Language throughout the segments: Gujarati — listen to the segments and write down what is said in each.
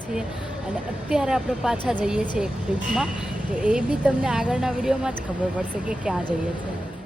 છીએ અને અત્યારે આપણે પાછા જઈએ છીએ એક ટ્રીપમાં તો એ બી તમને આગળના વિડીયોમાં જ ખબર પડશે કે ક્યાં જઈએ છીએ.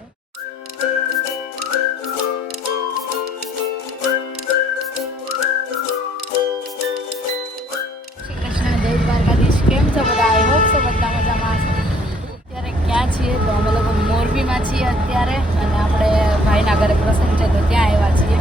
મોરબીમાં છીએ અત્યારે અને આપણે ભાઈના ઘરે પ્રસંગ છે તો ત્યાં આવ્યા છીએ.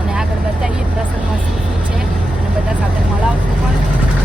અને આગળ બતાવીએ પ્રસંગમાં શું છે અને બધા સાથે મળાવશું પણ.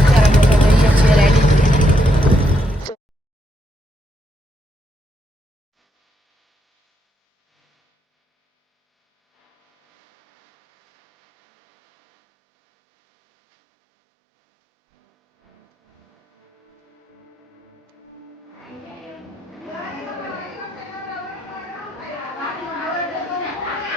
અત્યારે અમે જઈએ છીએ રેડી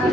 એ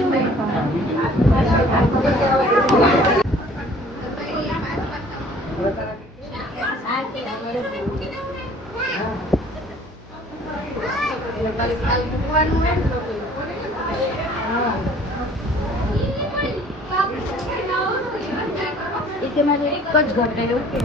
તમારે એક જ ઘટે એવું કે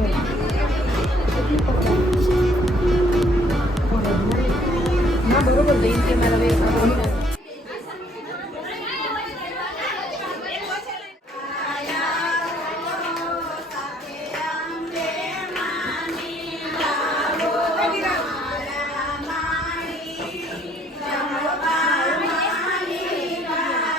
ના બરોબર બેન કે મારા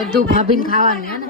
બધું ભાભીને ખાવાનું હે ને?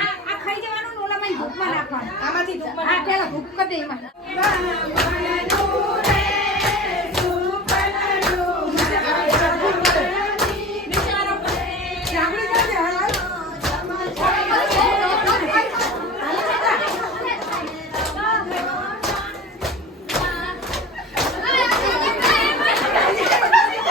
આ ખાઈ જવાનું ઓલામાં ભૂખમાં નાખવાનું. આમાંથી આ પેલા ભૂખ કરી દે એમાં.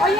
ওই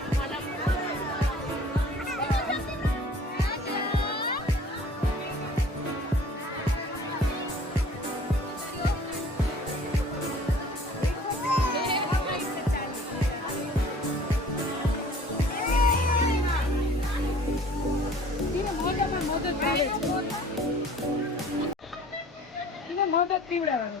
મને તો પીવડાવવાનો.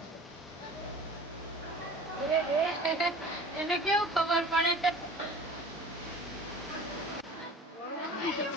એને કેવું ખબર પડે બેસી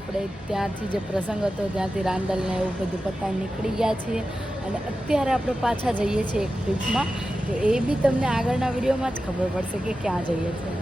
આપણે ત્યાંથી જે પ્રસંગ હતો, ત્યાંથી રાંદલને એવું બધું પતાવી નીકળી ગયા છીએ. અને અત્યારે આપણે પાછા જઈએ છીએ એક ટ્રીપમાં તો એ બી તમને આગળના વિડીયોમાં જ ખબર પડશે કે ક્યાં જઈએ છીએ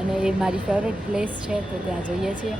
અને એ મારી ફેવરેટ પ્લેસ છે, તો ત્યાં જઈએ છીએ.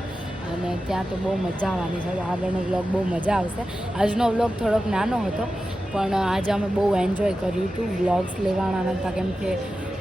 અને ત્યાં તો બહુ મજા આવવાની છે. આગળનો વ્લોગ બહુ મજા આવશે. આજનો વ્લોગ થોડોક નાનો હતો, પણ આજે અમે બહુ એન્જોય કર્યું હતું વ્લોગ્સ લેવાના નહોતા કેમ કે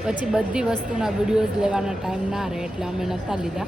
પછી બધી વસ્તુના વિડીયોઝ લેવાના ટાઈમ ના રહે, એટલે અમે નહોતા લીધા.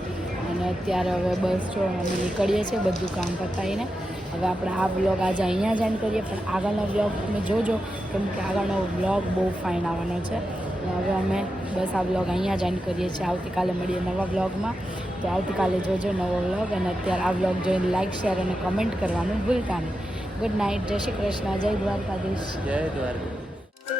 અને અત્યારે હવે બસ જો અમે નીકળીએ છીએ, બધું કામ પતાવીને. હવે આપણે આ બ્લોગ આજે અહીંયા જ એન્ડ કરીએ, પણ આગળનો વ્લોગ તમે જોજો, કેમ કે આગળનો વ્લોગ બહુ ફાઇન આવવાનો છે. હવે અમે બસ આ બ્લોગ અહીંયા જ એન્ડ કરીએ છીએ. આવતીકાલે મળીએ નવા વ્લોગમાં. તો આવતીકાલે જોજો નવો વ્લોગ, અને અત્યારે આ વ્લોગ જોઈને લાઇક શેર અને કમેન્ટ કરવાનું ભૂલતા નહીં. ગુડ નાઇટ જય શ્રી કૃષ્ણ. જય દ્વારકાધીશ. જય દ્વારકા